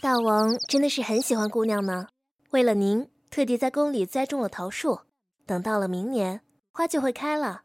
大王真的是很喜欢姑娘呢。为了您，特地在宫里栽种了桃树，等到了明年，花就会开了。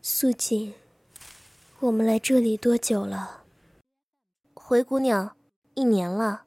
素锦，我们来这里多久了？回姑娘，一年了。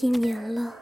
一年了。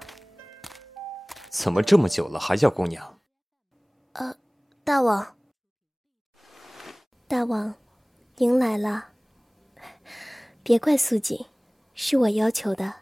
怎么这么久了还叫姑娘？呃，大王。大王，您来了。别怪素锦，是我要求的。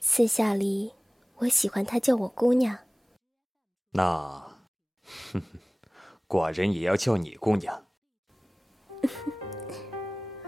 私下里，我喜欢她叫我姑娘。那，哼哼，寡人也要叫你姑娘。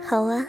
好啊。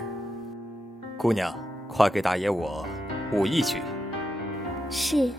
姑娘，快给大爷我舞一曲。是。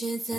却在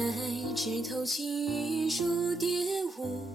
枝头轻语如蝶舞，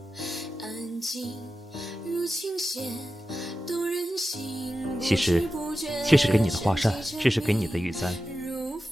安静如琴弦，动人心。其实，这是给你的画扇，这是给你的玉簪，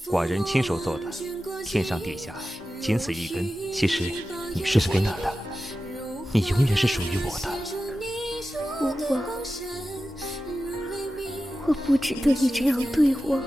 寡人亲手做的，天上地下仅此一根。其实，你是给你的，你永远是属于我的。我，我不值得你这样对我，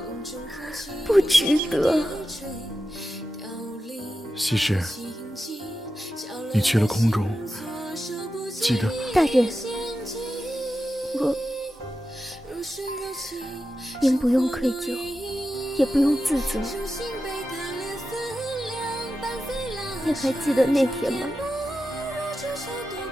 不值得。其实，你去了空中，记得。大人，我，您不用愧疚，也不用自责。你还记得那天吗？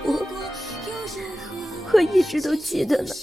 我，我一直都记得呢。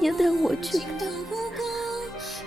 您带我去看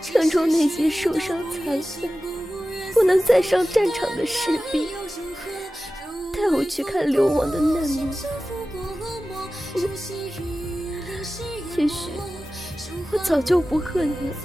城中那些受伤残废。不能再上战场的士兵，带我去看流亡的难民。也许我早就不恨你了，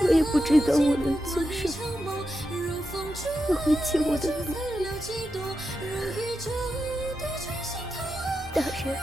我也不知道我能做什么。我会尽我的努力。大人，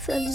三林，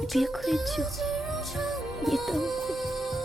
你别愧疚，你等我。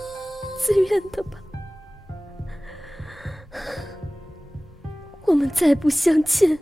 自愿的吧，我们再不相见。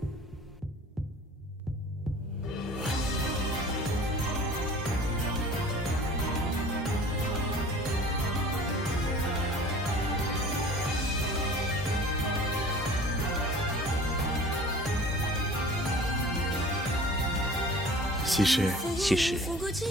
西施，西施，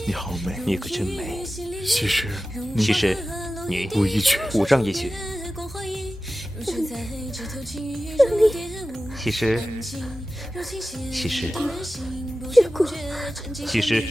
你好美，你可真美。西施，西施。你舞一曲，五丈一曲。其实，其实，月过，西施，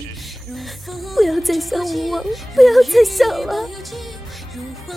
不要再想我，不要再想了。我，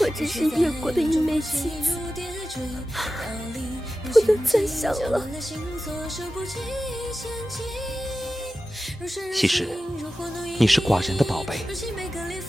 我只是月过的一枚棋子，不能再想了。其实，你是寡人的宝贝。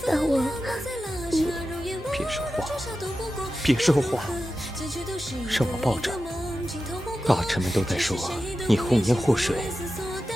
大王，别说话，别说话，让我抱着。大臣们都在说你红颜祸水，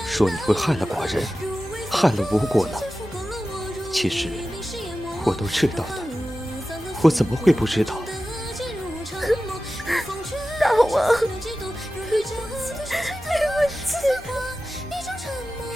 说你会害了寡人，害了吴国呢。其实我都知道的，我怎么会不知道？大王。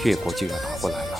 越国就要打过来了，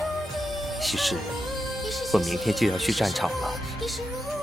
西施，我明天就要去战场了，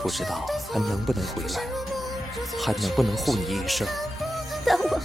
不知道还能不能回来，还能不能护你一生。大王，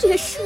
别说。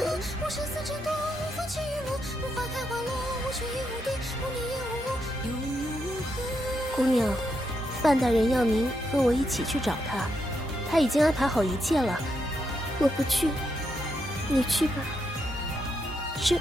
姑娘，范大人要您和我一起去找他，他已经安排好一切了。我不去，你去吧。这。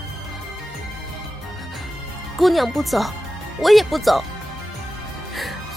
姑娘不走，我也不走。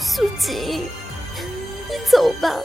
素锦，你走吧，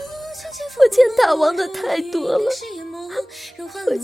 我欠大王的太多了。我现在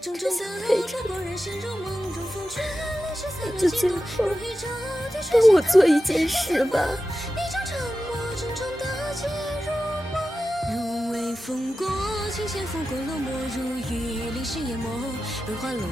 只想陪着你，就最后帮我做一件事吧。风过，琴弦拂过落寞，如雨淋湿眼眸。如花落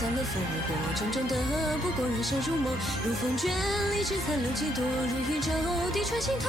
在了烽火，种种的不过人生如梦。如风卷，离枝残留几朵，如雨骤滴穿心头。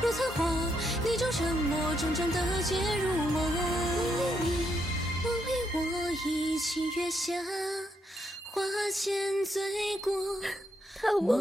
如残花，你中沉默，种种的皆如梦。梦里你，梦里我，一起月下，花间醉过。大王，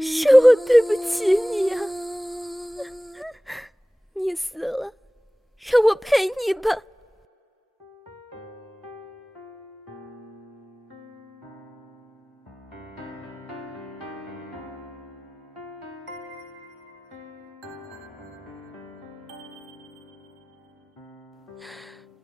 是我对不起你啊！你死了，让我陪你吧。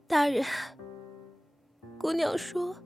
大人，姑娘说，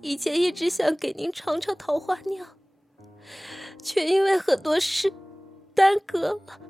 以前一直想给您尝尝桃花酿。却因为很多事耽搁了，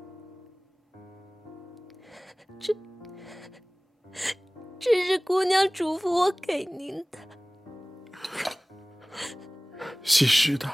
这是姑娘嘱咐我给您的。西施的。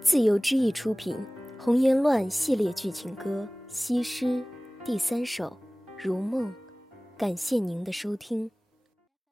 自由之翼出品，《红颜乱》系列剧情歌《西施》第三首《如梦》，感谢您的收听。